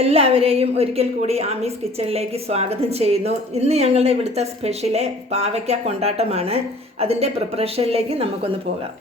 എല്ലാവരെയും ഒരിക്കൽ കൂടി ആമീസ് കിച്ചണിലേക്ക് സ്വാഗതം ചെയ്യുന്നു. ഇന്ന് ഞങ്ങളുടെ ഇവിടുത്തെ സ്പെഷ്യലെ പാവയ്ക്ക കൊണ്ടാട്ടമാണ്. അതിന്റെ പ്രിപ്പറേഷനിലേക്ക് നമുക്കൊന്ന് പോകാം.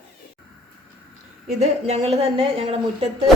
ഇത് ഞങ്ങൾ തന്നെ ഞങ്ങളുടെ മുറ്റത്ത്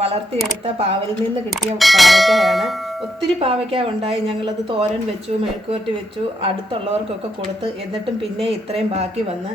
വളർത്തിയെടുത്ത പാവലിൽ നിന്ന് കിട്ടിയ പാവയ്ക്കയാണ്. ഒത്തിരി പാവയ്ക്ക ഉണ്ടായി. ഞങ്ങളത് തോരൻ വെച്ചു മെഴുക്കുവരട്ടി വെച്ചു അടുത്തുള്ളവർക്കൊക്കെ കൊടുത്ത് എന്നിട്ടും പിന്നെ ഇത്രയും ബാക്കി വന്ന്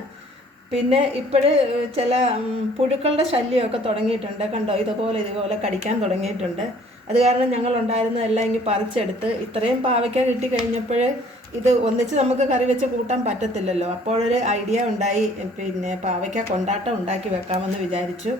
പിന്നെ ഇപ്പോഴ് ചില പുഴുക്കളുടെ ശല്യമൊക്കെ തുടങ്ങിയിട്ടുണ്ട്. കണ്ടോ? ഇതുപോലെ ഇതുപോലെ കടിക്കാൻ തുടങ്ങിയിട്ടുണ്ട്. അത് കാരണം ഞങ്ങൾ ഉണ്ടായിരുന്നതെല്ലാം ഇങ്ങനെ പറിച്ചെടുത്ത് ഇത്രയും പാവയ്ക്ക കിട്ടി കഴിഞ്ഞപ്പോൾ ഇത് ഒന്നിച്ച് നമുക്ക് കറി വെച്ച് കൂട്ടാൻ പറ്റത്തില്ലല്ലോ. അപ്പോഴൊരു ഐഡിയ ഉണ്ടായി. പിന്നെ പാവയ്ക്ക കൊണ്ടാട്ടം ഉണ്ടാക്കി വെക്കാമെന്ന് വിചാരിച്ചു.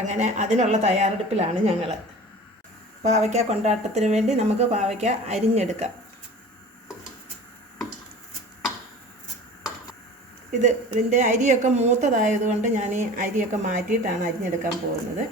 അങ്ങനെ അതിനുള്ള തയ്യാറെടുപ്പിലാണ് ഞങ്ങൾ പാവയ്ക്ക കൊണ്ടാട്ടത്തിന് വേണ്ടി നമുക്ക് പാവയ്ക്ക അരിഞ്ഞെടുക്കാം. ഇത് ഇതിന്റെ അരിയൊക്കെ മൂത്തതായതുകൊണ്ട് ഞാൻ ഈ അരിയൊക്കെ മാറ്റിയിട്ടാണ് അരിഞ്ഞെടുക്കാൻ പോകുന്നത്.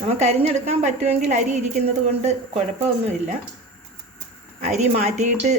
നമുക്ക് അരിഞ്ഞെടുക്കാൻ പറ്റുമെങ്കിൽ അരി ഇരിക്കുന്നത് കൊണ്ട് കുഴപ്പമൊന്നുമില്ല. അരി മാറ്റിയിട്ട്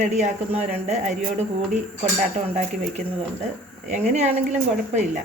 റെഡിയാക്കുന്നവരുണ്ട്. അരിയോട് കൂടി കൊണ്ടാട്ടം ഉണ്ടാക്കി വെക്കുന്നതുണ്ട്. എങ്ങനെയാണെങ്കിലും കുഴപ്പമില്ല.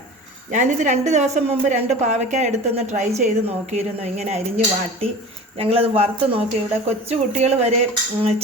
ഞാനിത് രണ്ട് ദിവസം മുമ്പ് രണ്ട് പാവയ്ക്ക എടുത്തൊന്ന് ട്രൈ ചെയ്ത് നോക്കിയിരുന്നു. ഇങ്ങനെ അരിഞ്ഞ് വാട്ടി. ഞങ്ങളത് വറുത്ത് നോക്കി. ഇവിടെ കൊച്ചു കുട്ടികൾ വരെ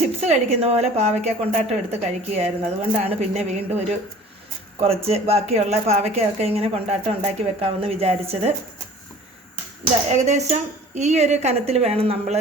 ചിപ്സ് കഴിക്കുന്ന പോലെ പാവയ്ക്ക കൊണ്ടാട്ടം എടുത്ത് കഴിക്കുകയായിരുന്നു. അതുകൊണ്ടാണ് പിന്നെ വീണ്ടും ഒരു കുറച്ച് ബാക്കിയുള്ള പാവയ്ക്കയൊക്കെ ഇങ്ങനെ കൊണ്ടാട്ടം ഉണ്ടാക്കി വെക്കാമെന്ന് വിചാരിച്ചത്. ഏകദേശം ഈ ഒരു കനത്തിൽ വേണം നമ്മൾ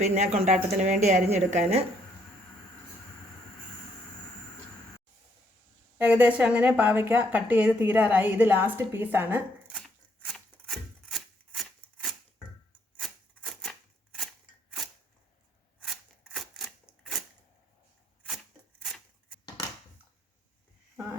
പിന്നെ കൊണ്ടാട്ടത്തിന് വേണ്ടി അരിഞ്ഞെടുക്കാൻ. ഏകദേശം അങ്ങനെ പാവയ്ക്ക കട്ട് ചെയ്ത് തീരാറായി. ഇത് ലാസ്റ്റ് പീസാണ്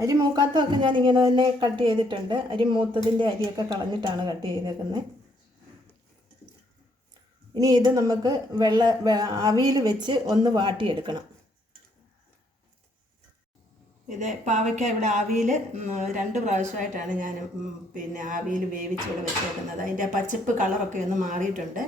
അരി മൂക്കാത്തതൊക്കെ ഞാൻ ഇങ്ങനെ തന്നെ കട്ട് ചെയ്തിട്ടുണ്ട്. അരി മൂത്തതിന്റെ അരിയൊക്കെ കളഞ്ഞിട്ടാണ് കട്ട് ചെയ്തേക്കുന്നത് ഇനി ഇത് നമുക്ക് വെള്ള അവിയിൽ വെച്ച് ഒന്ന് വാട്ടിയെടുക്കണം. ഇത് പാവയ്ക്ക ഇവിടെ ആവിയിൽ രണ്ട് പ്രാവശ്യമായിട്ടാണ് ഞാൻ പിന്നെ ആവിയിൽ വേവിച്ച് വെച്ചേക്കുന്നത്. അതിന്റെ പച്ചപ്പ് കളറൊക്കെ ഒന്ന് മാറിയിട്ടുണ്ട്.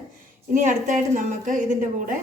ഇനി അടുത്തായിട്ട് നമുക്ക് ഇതിന്റെ കൂടെ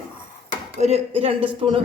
ഒരു രണ്ട് സ്പൂണ്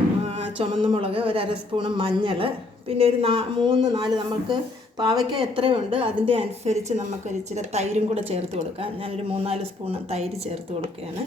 ചുമന്ന മുളക് ഒരു അര സ്പൂണ് മഞ്ഞൾ പിന്നെ ഒരു നാ മൂന്ന് നാല് നമുക്ക് പാവയ്ക്ക എത്രയുണ്ട് അതിന്റെ അനുസരിച്ച് നമുക്ക് ഒരു ഇച്ചിരി തൈരും കൂടെ ചേർത്ത് കൊടുക്കാം. ഞാനൊരു മൂന്നാൽ സ്പൂണ് തൈര് ചേർത്ത് കൊടുക്കുകയാണ്.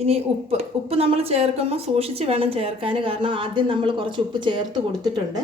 ഇനി ഉപ്പ് ഉപ്പ് നമ്മൾ ചേർക്കുമ്പോൾ സൂക്ഷിച്ച് വേണം ചേർക്കാൻ. കാരണം ആദ്യം നമ്മൾ കുറച്ച് ഉപ്പ് ചേർത്ത് കൊടുത്തിട്ടുണ്ട്.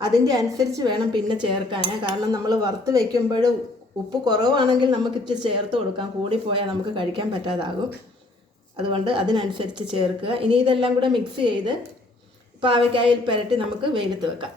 അതിന്റെ അനുസരിച്ച് വേണം പിന്നെ ചേർക്കാൻ. കാരണം നമ്മൾ വറുത്ത് വയ്ക്കുമ്പോൾ ഉപ്പ് കുറവാണെങ്കിൽ നമുക്ക് ഇച്ചിരി ചേർത്ത് കൊടുക്കാം. കൂടിപ്പോയാൽ നമുക്ക് കഴിക്കാൻ പറ്റാതാകും. അതുകൊണ്ട് അതിനനുസരിച്ച് ചേർക്കുക. ഇനി ഇതെല്ലാം കൂടെ മിക്സ് ചെയ്ത് പാവയ്ക്കായിൽ പുരട്ടി നമുക്ക് വെയിലത്ത് വെക്കാം.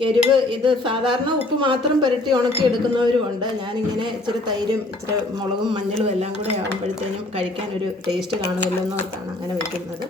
എരിവ് ഇത് സാധാരണ ഉപ്പ് മാത്രം പുരട്ടി ഉണക്കി എടുക്കുന്നവരും ഉണ്ട് ഞാനിങ്ങനെ ഇച്ചിരി തൈരും ഇച്ചിരി മുളകും മഞ്ഞളും എല്ലാം കൂടെ ആകുമ്പോഴത്തേനും കഴിക്കാൻ ഒരു ടേസ്റ്റ് കാണുമല്ലോ എന്നോർത്താണ് അങ്ങനെ വെക്കുന്നത്.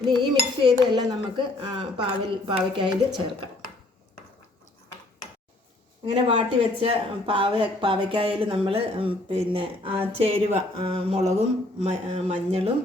ഇനി ഈ മിക്സ് ചെയ്തതെല്ലാം നമുക്ക് ആ, പാവിൽ പാവയ്ക്കായിൽ ചേർക്കാം. അങ്ങനെ വാട്ടി വെച്ച പാവ പാവയ്ക്കായിൽ നമ്മൾ പിന്നെ ചേരുവ മുളകും മഞ്ഞളും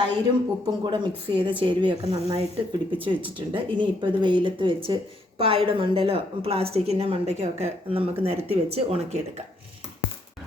തൈരും ഉപ്പും കൂടെ മിക്സ് ചെയ്ത ചേരുവയൊക്കെ നന്നായിട്ട് പിടിപ്പിച്ച് വെച്ചിട്ടുണ്ട്. ഇനി ഇപ്പോൾ ഇത് വെയിലത്ത് വെച്ച് പായുടെ മണ്ടയിലോ പ്ലാസ്റ്റിക്കിന്റെ മണ്ടയ്ക്കോ ഒക്കെ നമുക്ക് നിരത്തി വെച്ച് ഉണക്കിയെടുക്കാം.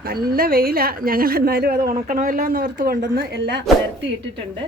നല്ല വെയിലാണ് ഞങ്ങൾ എന്നാലും അത് ഉണക്കണമല്ലോ എന്ന് ഓർത്ത് കൊണ്ടുവന്ന് എല്ലാം നിരത്തി ഇട്ടിട്ടുണ്ട്.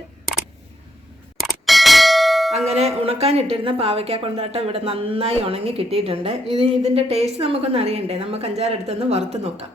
അങ്ങനെ ഉണക്കാനിട്ടിരുന്ന പാവയ്ക്ക കൊണ്ടാട്ടം ഇവിടെ നന്നായി ഉണങ്ങി കിട്ടിയിട്ടുണ്ട്. ഇത് ഇതിന്റെ ടേസ്റ്റ് നമുക്കൊന്ന് അറിയണ്ടേ? നമുക്ക് അഞ്ചാറെടുത്തൊന്ന് വറുത്ത് നോക്കാം.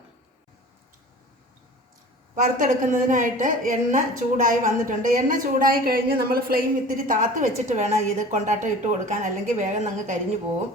വറുത്തെടുക്കുന്നതിനായിട്ട് എണ്ണ ചൂടായി വന്നിട്ടുണ്ട്. എണ്ണ ചൂടായി കഴിഞ്ഞ് നമ്മൾ ഫ്ലെയിം ഇത്തിരി താത്ത് വെച്ചിട്ട് വേണം ഇത് കൊണ്ടാട്ടം ഇട്ട് കൊടുക്കാൻ. അല്ലെങ്കിൽ വേഗം അങ്ങ് കരിഞ്ഞു പോകും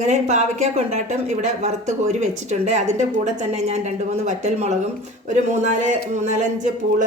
അങ്ങനെ പാവയ്ക്ക കൊണ്ടാട്ടം ഇവിടെ വറുത്ത് കോരി വെച്ചിട്ടുണ്ട്. അതിന്റെ കൂടെ തന്നെ ഞാൻ രണ്ട് മൂന്ന് വറ്റൽ മുളകും ഒരു മൂന്നാൽ മൂന്നാലഞ്ച് പൂൾ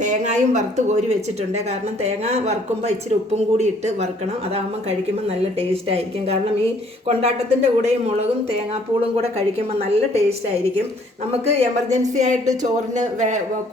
തേങ്ങായും വറുത്ത് കോരി വെച്ചിട്ടുണ്ട്. കാരണം തേങ്ങ വറുക്കുമ്പോൾ ഇച്ചിരി ഉപ്പും കൂടി ഇട്ട് വറുക്കണം. അതാകുമ്പോൾ കഴിക്കുമ്പോൾ നല്ല ടേസ്റ്റ് ആയിരിക്കും. കാരണം ഈ കൊണ്ടാട്ടത്തിന്റെ കൂടെ ഈ മുളകും തേങ്ങാപ്പൂളും കൂടെ കഴിക്കുമ്പോൾ നല്ല ടേസ്റ്റ് ആയിരിക്കും. നമുക്ക് എമർജൻസി ആയിട്ട് ചോറിന്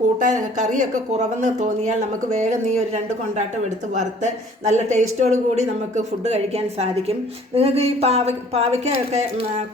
കൂട്ടാൻ കറിയൊക്കെ കുറവെന്ന് തോന്നിയാൽ നമുക്ക് വേഗം നീ ഒരു രണ്ട് കൊണ്ടാട്ടം എടുത്ത് വറുത്ത് നല്ല ടേസ്റ്റോട് കൂടി നമുക്ക് ഫുഡ് കഴിക്കാൻ സാധിക്കും. നിങ്ങൾക്ക് ഈ പാവ പാവയ്ക്കൊക്കെ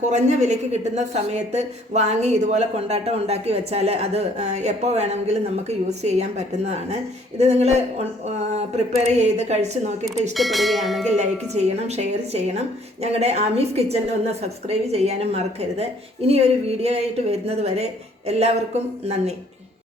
കുറഞ്ഞ വിലയ്ക്ക് കിട്ടുന്ന സമയത്ത് വാങ്ങി ഇതുപോലെ കൊണ്ടാട്ടം ഉണ്ടാക്കി വെച്ചാൽ അത് എപ്പോൾ വേണമെങ്കിലും നമുക്ക് യൂസ് ചെയ്യാൻ പറ്റുന്നതാണ്. ഇത് നിങ്ങൾ പ്രിപ്പയർ ചെയ്ത് കഴിച്ച് നോക്കിയിട്ട് ഇഷ്ടപ്പെടുകയാണെങ്കിൽ ലൈക്ക് ചെയ്യണം ഷെയർ ചെയ്യണം. ഞങ്ങളുടെ ആമീസ് കിച്ചൻ ഒന്ന് സബ്സ്ക്രൈബ് ചെയ്യാനും മറക്കരുത്. ഇനി ഒരു വീഡിയോ ആയിട്ട് വരുന്നത് വരെ എല്ലാവർക്കും നന്ദി.